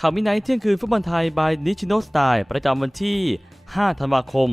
ข่าวมิไนท์เที่ยงคืนฟุตบอลไทย by นิชิโนสไตล์ประจำวันที่ 5 ธันวาคม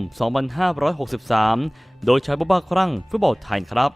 2563 โดยใช้บ๊อบบ้าครั่งฟุตบอลไทยครับ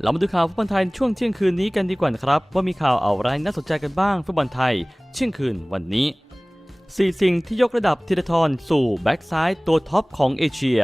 เรามาดูข่าวฟุตบอลไทยช่วงเที่ยงคืนนี้กันดีกว่านะครับ ว่ามีข่าวอะไรน่าสนใจกันบ้างฟุตบอลไทยเที่ยงคืนวันนี้ 4 สิ่งที่ยกระดับธีรทรสู่แบ็กซ้ายตัวท็อปของเอเชีย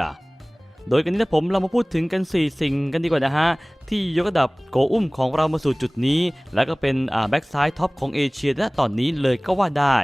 โดยกันนี้นะผมเรามาพูดถึงกัน 4 สิ่งกันดีกว่านะฮะ ที่ยกระดับโกอุ้มของเรามาสู่จุดนี้ แล้วก็เป็นแบ็กซ้ายท็อปของเอเชียณตอนนี้เลยก็ว่าได้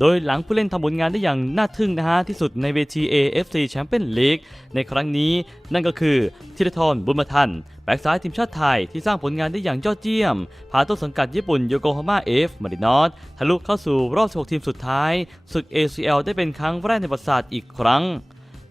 โดยหลังผู้เล่นทำผลงานได้อย่างน่าทึ่งนะฮะ ที่สุดในเวที AFC Champions League ในครั้งนี้ นั่นก็คือธีรทรบุญมาทันแบ็กซ้ายทีมชาติไทยที่สร้างผลงานได้อย่างยอดเยี่ยม พาต้นสังกัดญี่ปุ่นโยโกฮาม่าเอฟมารินอสทะลุเข้าสู่รอบ 16 ทีมสุดท้ายศึก ACL ได้เป็นครั้งแรกในประวัติศาสตร์อีกครั้ง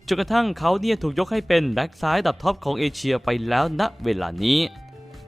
จนกระทั่งเขาเนี่ยถูกยกให้เป็นแบ็กซ้ายดับท็อปของเอเชียไปแล้วณเวลานี้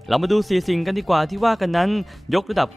เรามาดูสีสิ่งกันดีกว่าที่ว่ากันนั้น ยกระดับ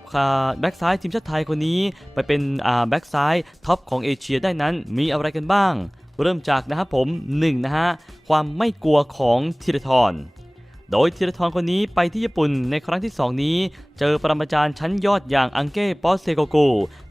แบ็กซ้ายทีมชาติไทยคนนี้ ไปเป็นแบ็กซ้ายท็อปของเอเชียได้นั้นมีอะไรกันบ้าง เริ่มจากนะครับผม1นะฮะความไม่กลัวของธีรทร โดยธีรทรคนนี้ไปที่ญี่ปุ่นในครั้งที่ 2 นี้ เจอปรมาจารย์ชั้นยอดอย่างอังเก้ปอสเซโกโก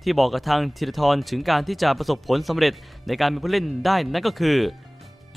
ที่บอกกับทางธีรทรถึงการที่จะประสบผลสำเร็จในการเป็นผู้เล่นได้นั่นก็คือ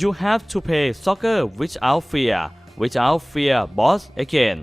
you have to play soccer without fear without fear boss again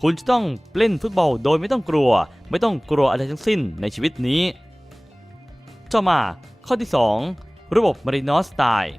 คุณจะต้องเล่นฟุตบอลโดยไม่ต้องกลัว ไม่ต้องกลัวอะไรทั้งสิ้นในชีวิตนี้ต่อมาข้อที่ 2 ระบบมารินอสสไตล์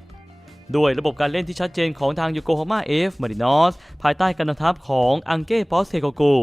ด้วยระบบการเล่นที่ชัดเจนของทางยูโกฮาม่าเอฟมารินอสภายใต้การนำทัพของอังเก้ปอสเทโกกู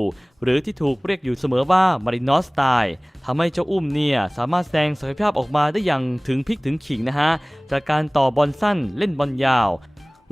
หรือที่ถูกเรียกอยู่เสมอว่ามารินอสสไตล์ทำให้เจ้าอุ้มเนี่ยสามารถแสดงศักยภาพออกมาได้อย่างถึงพลิกถึงขิงนะฮะ จากการต่อบอลสั้นเล่นบอลยาว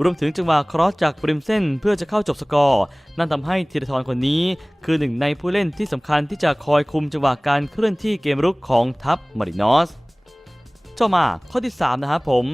รวมถึงจังหวะครอสจากปริมเส้นเพื่อจะเข้าจบสกอร์ นั่นทำให้ธีรทรคนนี้ คือหนึ่งในผู้เล่นที่สำคัญที่จะคอยคุมจังหวะการเคลื่อนที่เกมรุกของทัพมารินอสต่อมาข้อที่ 3 นะครับผม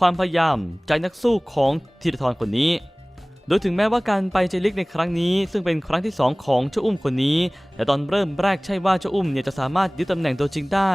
ความพยายามใจนักสู้ของธีรทรคนนี้ โดยถึงแม้ว่าการไปเจลิกในครั้งนี้ ซึ่งเป็นครั้งที่ 2 ของเจ้าอุ้มคนนี้ แต่ตอนเริ่มแรกใช่ว่าเจ้าอุ้มเนี่ยจะสามารถยึดตำแหน่งตัวจริงได้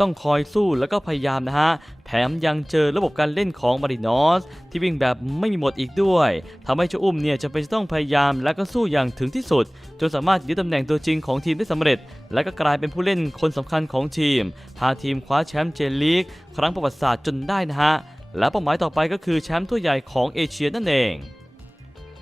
ต้องคอยสู้แล้วก็พยายามนะฮะ แถมยังเจอระบบการเล่นของมารินอส ที่วิ่งแบบไม่มีหมดอีกด้วยทำให้เจ้าอุ้มเนี่ยจะเป็นต้องพยายามและก็สู้อย่างถึงที่สุด จนสามารถยึดตำแหน่งตัวจริงของทีมได้สำเร็จ และก็กลายเป็นผู้เล่นคนสำคัญของทีม พาทีมคว้าแชมป์เจลีกครั้งประวัติศาสตร์จนได้นะฮะ และเป้าหมายต่อไปก็คือแชมป์ถ้วยใหญ่ของเอเชียนั่นเอง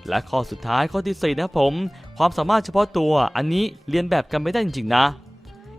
และข้อสุดท้ายข้อที่4นะผม ความสามารถเฉพาะตัวอันนี้เรียนแบบกันไม่ได้จริงๆนะ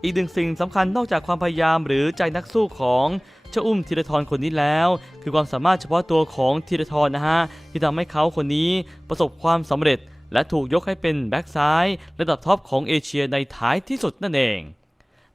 อีกหนึ่งสิ่งสำคัญนอกจากความพยายามหรือใจนักสู้ของเจ้าอุ้มธีรทรคนนี้แล้ว คือความสามารถเฉพาะตัวของธีรทรนะฮะที่ทำให้เขาคนนี้ประสบความสำเร็จ และถูกยกให้เป็นแบ็กซ้าย ระดับท็อปของเอเชียในท้ายที่สุดนั่นเอง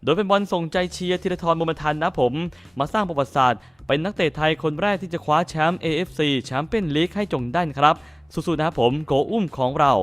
โดยเป็นบอลส่งใจเชียร์ธีรทรบุมทันนะผม มาสร้างประวัติศาสตร์ เป็นนักเตะไทยคนแรกที่จะคว้าแชมป์ AFC แชมเปี้ยนลีกให้จงได้นะครับ สู้ๆนะครับผมโกอุ้มของเรา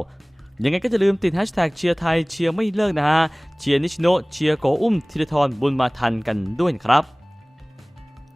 ยังไงก็จะลืมติดแฮชแท็กเชียร์ไทยเชียร์ไม่เลิกนะฮะ เชียร์นิชโนเชียร์โกอุ้มธีรทรบุญมาทันกันด้วยครับ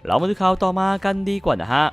เรามาดูข่าวต่อมากันดีกว่านะฮะ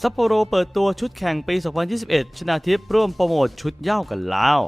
ซัปโปโรเปิดตัวชุดแข่งปี 2021 ชนาทิพย์ร่วมโปรโมทชุดเย้ากันแล้ว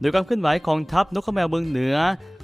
โดยความเคลื่อนไหวของทัพนกขแมวเมืองเหนือ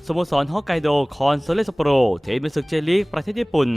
สโมสรฮอกไกโดคอนโซเลสโปโรเทนเป็นศึกเจลีกประเทศญี่ปุ่น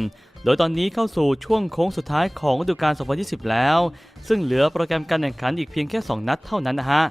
โดยตอนนี้เข้าสู่ช่วงโค้งสุดท้ายของฤดูกาล 2020 แล้ว ซึ่งเหลือโปรแกรมการแข่งขันอีกเพียงแค่ 2 นัดเท่านั้นนะฮะ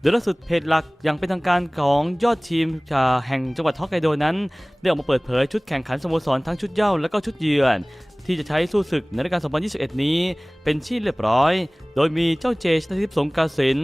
โดยล่าสุดเพจหลักอย่างเป็นทางการของยอดทีมจากแห่งจังหวัดฮอกไกโดนั้น ได้ออกมาเปิดเผยชุดแข่งขันสโมสรทั้งชุดเย้าและก็ชุดเยือน ที่จะใช้สู้ศึกในฤดูกาล 2021 นี้ เป็นที่เรียบร้อย โดยมีเจ้าเจชนทิพย์สงกาสิน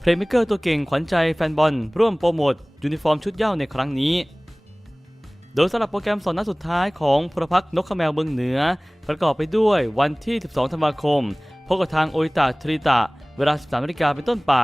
เพลย์เมเกอร์ตัวเก่งขวัญใจแฟนบอลร่วมโปรโมทยูนิฟอร์มชุดเย้าในครั้งนี้ โดยสำหรับโปรแกรมสอนนัดสุดท้ายของพลพักนกขแมวเมืองเหนือ ประกอบไปด้วยวันที่ 12 ธันวาคม พบกับทางโออิตาทริตะ เวลา 13นาฬิกาเป็นต้นไป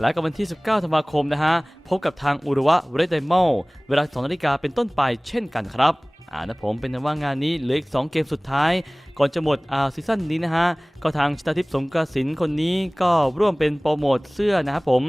และกับวันที่ 19 ธันวาคมนะฮะ พบกับทางอุรุวะเรดไดมอลเวลา 2นาฬิกาเป็นต้นไปเช่นกันครับอ่านะผมเป็นว่างานนี้เหลืออีก 2 เกมสุดท้าย ก่อนจะหมดอ่าซีซั่นนี้นะฮะ ก็ทางชนาทิพย์สงกระสินคนนี้ก็ร่วมเป็นโปรโมทเสื้อนะครับผม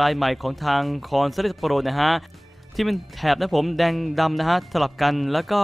รายใหม่ของทางคอนเซเลสโปรนะฮะ ที่เป็นแถบนะผมแดงดำนะฮะสลับกันแล้วก็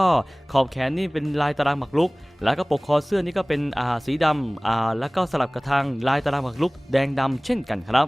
ขอบแขนนี่เป็นลายตารางหมากรุก แล้วก็ปกคอเสื้อนี่ก็เป็นอ่าสีดำอ่าแล้วก็สลับกับทางลายตารางหมากรุก แดงดำเช่นกันครับ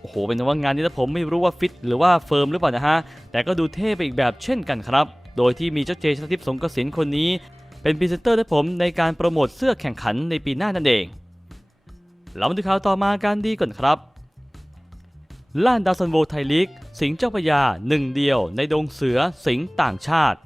โอ้โหเป็นว่างานนี้นะผมไม่รู้ว่าฟิตหรือว่าเฟิร์มหรือเปล่านะฮะแต่ก็ดูเท่ไปอีกแบบเช่นกันครับ โดยที่มีเจ้าเจชนทิพย์สงกสินคนนี้ เป็นพรีเซนเตอร์นะผมในการโปรโมทเสื้อแข่งขันในปีหน้านั่นเองเรามาดูข่าวต่อมากันดีก่อนครับ ล้านดาวซันโวไทยลีก สิงห์เจ้าพยาหนึ่งเดียวในดงเสือสิงห์ต่างชาติ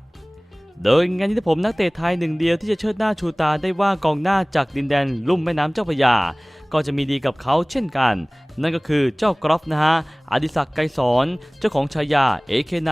โดยงานนี้ผมนักเตะไทยหนึ่งเดียวที่จะเชิดหน้าชูตาได้ว่ากองหน้าจากดินแดนลุ่มแม่น้ำเจ้าพยา ก็จะมีดีกับเขาเช่นกัน นั่นก็คือเจ้ากรอฟนะฮะอดิศักดิ์ไกรสอนเจ้าของฉายา AK9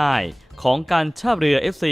ของการท่าเรือ FC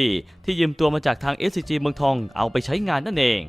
ที่ยืมตัวมาจากทาง SCG เมืองทองเอาไปใช้งานนั่นเอง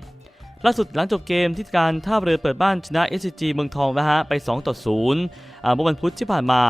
ล่าสุดหลังจบเกมที่การท่าเรือเปิดบ้านชนะ SCG เมืองทองนะฮะไป 2 ต่อ0เมื่อวันพุธที่ผ่านมา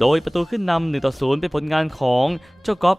โดยประตูขึ้นนำ1ต่อ0เป็นผลงานของเจ้ากอฟ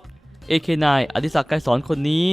AK9 อดิศักดิ์ไกรสอนคนนี้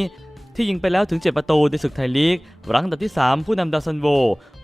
ที่ยิงไปแล้วถึง 7 ประตูในศึกไทยลีกรังอันดับที่ 3 ผู้นำดาวซันโว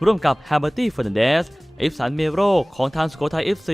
ร่วมกับแฮมเบอร์ตี้เฟอร์นันเดสเอฟสันเมโรของทางสุโขทัย FC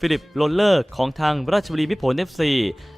ฟิลิปโรลเลอร์ของทางราชบุรีมิผล FC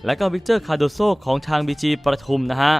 และก็วิกเตอร์คาโดโซของทางบีจีประทุมนะฮะ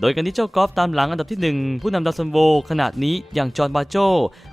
โดยการที่เจ้ากอล์ฟตามหลังอันดับที่ 1 ผู้นำดาวซันโวขนาดนี้อย่างจอห์นบาโจ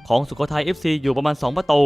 ของสุโขทัย FC อยู่ประมาณ 2 ประตู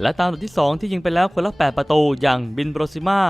และตามอันดับที่ 2 ที่ยิงไปแล้วคนละ 8 ประตูอย่างบินโบรซิมา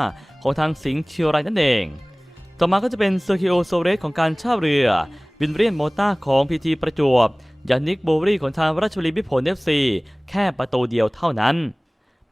ของทางสิงห์เชียวไรนั่นเอง ต่อมาก็จะเป็นเซอร์คิโอโซเรสของการช่าเรือวินเรียนโมต้าของพีทีประจวบยานิกโบวรี่ของทางราชบุรีมิตรผล FC แค่ประตูเดียวเท่านั้น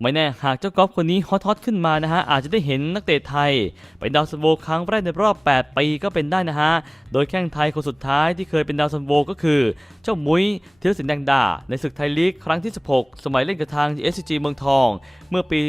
ไม่แน่หากเจ้ากอล์ฟคนนี้ฮอตฮอตขึ้นมานะฮะอาจจะได้เห็นนักเตะไทย เป็นดาวซันโวครั้งแรกในรอบ 8 ปีก็เป็นได้นะฮะ โดยแข้งไทยคนสุดท้ายที่เคยเป็นดาวซันโวก็คือ เจ้ามุ้ยธีรศิลป์แดงดา ในศึกไทยลีกครั้งที่ 16 สมัยเล่นกับทาง SCG เมืองทอง เมื่อปี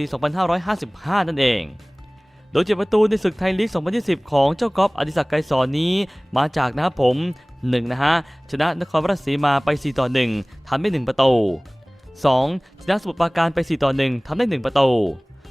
2555 นั่นเองโดยเจ็ดประตูในศึกไทยลีก 2020 ของเจ้ากอล์ฟอดิศักดิ์ไกรสอนนี้มาจากนะครับผม1นะฮะชนะนครราชสีมาไป 4 ต่อ 1ทำได้1ประตู 2. ชนะสมุทรปราการไป 4 ต่อ 1ทำได้ 1 ประตู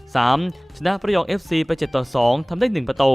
3. ชนะประยอง FC ไป 7 ต่อ 2ทำได้ 1 ประตู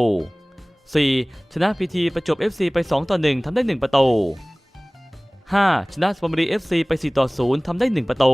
4. ชนะพีทีประจวบ FC ไป 2 ต่อ 1ทำได้ 1 ประตู 5. ชนะสมบุรี FC ไป 4 ต่อ 0ทำได้ 1 ประตู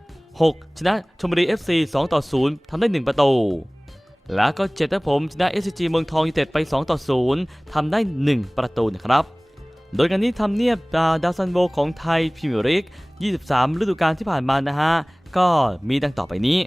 6. ชนะชมบุรี FC 2 ต่อ 0ทำได้ 1 ประตู แล้วก็7นะผมชนะ SCG เมืองทองยูเต็ดไป 2 ต่อ 0ทำได้ 1 ประตูนะครับ โดยการนี้ทำเนียบดาวซันโวของไทยพรีเมียร์ลีก 23 ฤดูกาลที่ผ่านมานะฮะ ก็มีดังต่อไปนี้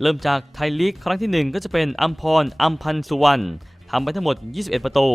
เริ่มจากไทยลีกครั้งที่ 1 ก็จะเป็นอัมพรอัมพันสุวรรณทำไปทั้งหมด 21 ประตู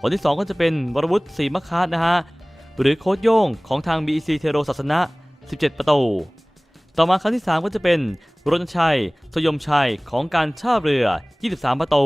คนที่ 2 ก็จะเป็นวรวุฒิศรีมะคาดนะฮะ หรือโค้ชโย่งของทาง BEC เทโรศาสนะ 17 ประตู ต่อมาครั้งที่ 3 ก็จะเป็นรณชัย สยมชัยของการท่าเรือ 23 ประตู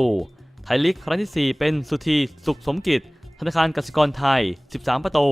ไทยลีกครั้งที่ 4 เป็นสุธีสุขสมกิจ ธนาคารกสิกรไทย 13 ประตู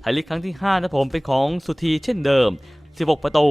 ไทยลีกครั้งที่ 5 นะผมเป็นของสุธีเช่นเดิม 16 ประตู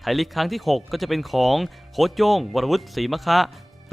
ไทยลีกครั้งที่ 6 ก็จะเป็นของโค้ชโย่งวรวุฒิศรีมะคะ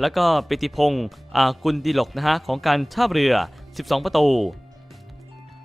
แล้วก็ปิติพงศ์อากุลดีหลกนะฮะของการท่าเรือ 12 ประตู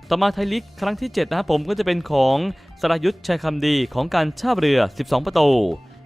ต่อมาไทยลีกครั้งที่ 7 นะครับผมก็จะเป็นของสรายุทธ์ชัยคำดีของการท่าเรือ 12 ประตู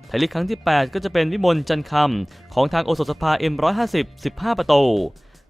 ไทยลีกครั้งที่ 8 ก็จะเป็นวิมลจันคำของทางโอสถสภา M150 15 ประตู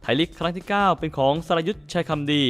ไทยลีกครั้งที่ 9 เป็นของสรยุทธ์ชัยคำดี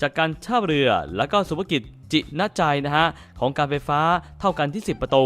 จากการท่าเรือ แล้วก็สุภกิจจินาใจนะฮะ ของการไฟฟ้าเท่ากันที่ 10 ประตู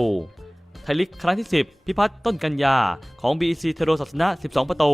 ไทยลีกครั้งที่ 10 พิพัฒน์ต้นกัญญา ของ BEC เทโรศาสนะ 12 ประตู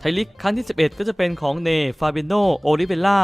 ไทยลีกครั้งที่ 11 ก็จะเป็นของเนฟาเบโนโอลิเบล่า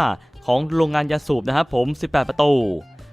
ของโรงงานยาสูบนะครับผม 18 ประตู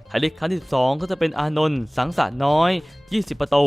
ไทยลีกครั้งที่ 12 ก็จะเป็นอานนท์สังสะน้อย 20 ประตู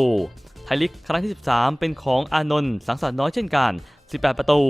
ไทยลีกครั้งที่ 13 เป็นของอานนท์สังสะน้อยเช่นกัน 18 ประตู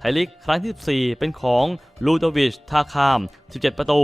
ไทยลีกครั้งที่ 14 เป็นของลูโดวิชทาคาม 17 ประตู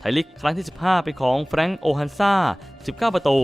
ไทยลีกครั้งที่ 15 เป็นของแฟรงค์โอฮันซา19 ประตู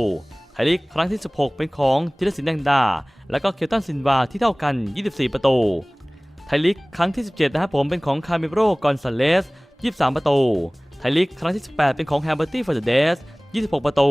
ไทยลีกครั้งที่ 16 เป็นของธีรศิลป์แดงดา และก็เคลตันซินวาที่เท่ากัน 24 ประตู ไทยลีกครั้งที่ 17 นะครับผมเป็นของคาเมโรกอนซาเลส 23 ประตู ไทยลีกครั้งที่ 18 เป็นของแฮมเบอร์ตี้ฟอร์เดส 26 ประตู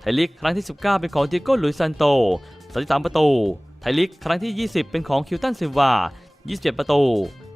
ไทยลีกครั้งที่ 19 เป็นของดิโก้ลุยซันโต 33 ประตู ไทยลีกครั้งที่ 20 เป็นของคิวตันซิลวา 27 ประตู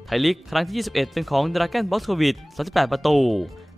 ไทยลีกครั้งที่ 21 เป็นของดราแกนบอสโควิด38 ประตู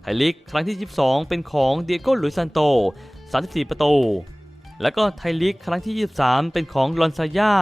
ไทยลีกครั้งที่ 22 เป็นของเดิโก้ลุยซันโต 34 ประตู แล้วก็ไทยลีกครั้งที่ 23 เป็นของลอนซายา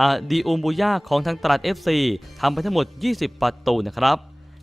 อาดีอูมบูย่าของทางตราด FC ทำไปทั้งหมด 20 ประตูนะครับ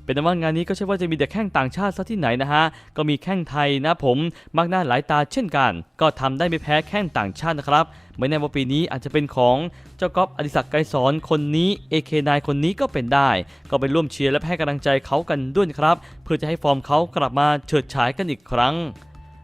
เป็นว่างานนี้ก็ใช่ว่าจะมีแต่แข้งต่างชาติซะที่ไหนนะฮะ ก็มีแข้งไทยนะผมมากหน้าหลายตาเช่นกัน ก็ทำได้ไม่แพ้แข้งต่างชาตินะครับ ไม่แน่ว่าปีนี้อาจจะเป็นของเจ้าก๊อฟอดิศักดิ์ไกรสอนคนนี้ AK9 คนนี้ก็เป็นได้ ก็ไปร่วมเชียร์และให้กำลังใจเขากันด้วยครับ เพื่อจะให้ฟอร์มเขากลับมาเฉิดฉายกันอีกครั้ง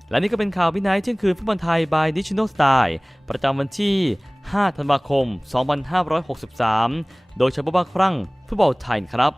และนี่ก็เป็นข่าววินัยเที่ยงคืนฟุตบอลไทย by National Style ประจำวันที่ 5 ธันวาคม 2563 โดยเฉพาะบ้าครั่งฟุตบอลไทยครับ